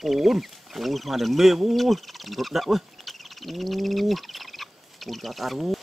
ồn ôi mà đến mê vui rụt đậu ấy. Ôi ồn cá tạt vui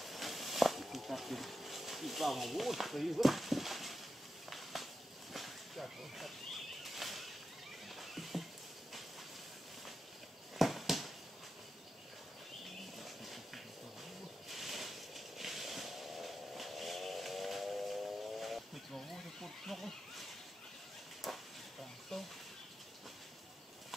Thank you.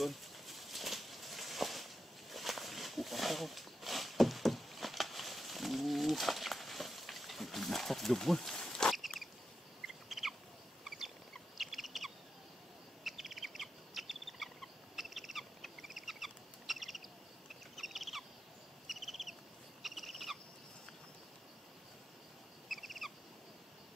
Rồi thường Ủa có sao không?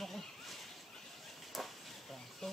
Ủa Sắp dùng quá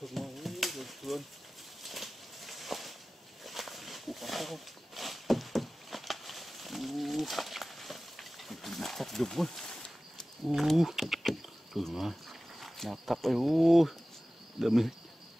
Thượng nó rồi thường Ủa có sao không? Sắp dùng quá u, Ừ mà Nào cặp ấy u, Đợi mình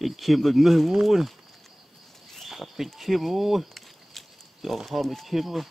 Cái chim rồi người ủa Cặp cái chim vui, Cho con với chim vui.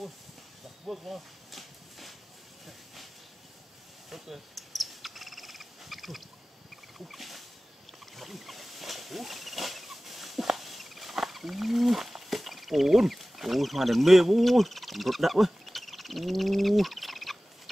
Ui, đặt bước luôn Ok Ôn Ôi, hoa đèn mê vui Cầm rốt đậu ấy. Ui.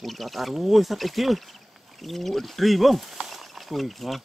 Ôn cá tạt vui, sắt ấy kia Ui, ẩn trì không Ui, hoa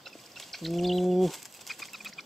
Ui.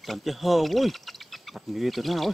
Chẳng chơi hờ vui Mặt mê tới nào ấy.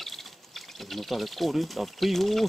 Nó tỏ cái cô đi, đỏ phi vui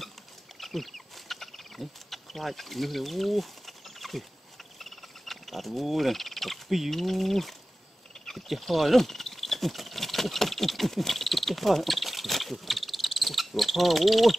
ตาตาโอ้ยสัตว์ไอ้เกี้ยอู้อันตรีบ้างอุ้ยมาอู้สันจะเห่อเว้ยตัดมีตัวหน้าเว้ยnó tao lấy cô đi đập phi u lại như thế u tạt u này đập phi u chết hơi đó chết hơi bột hơi u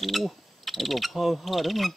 u hay bột hơi hơi đó không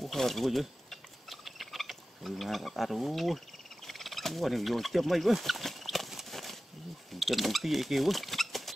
u hơi rồi chứ rồi mà tạt u u này vô châm mấy quá châm bằng tia kêu quá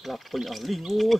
lặp mình ở ly vui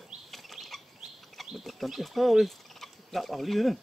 mình có tấn cái hơ đi gạo bảo ly nữa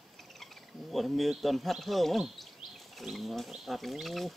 ủa nó mê tần hát hơ không thì mà tạt u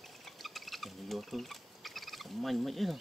mình vô thứ. Mạnh mấy rồi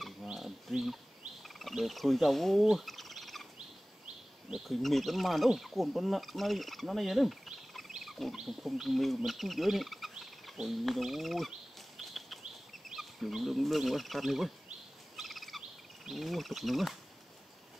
thì mà ly để khơi tàu u để khơi mì tấn màn đâu. Cuốn con nó này nó này đấy. Cuốn không không mì mình chui dưới đi ôi đâu. Lương lương lương quá. Tạt này quá. Ủa, tục nữa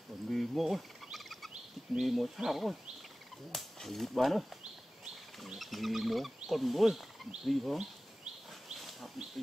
Còn mì mỗ Mì mối thảo thôi. Thịt bán nữa Mì mối còn đuôi đi không Thảo một tí.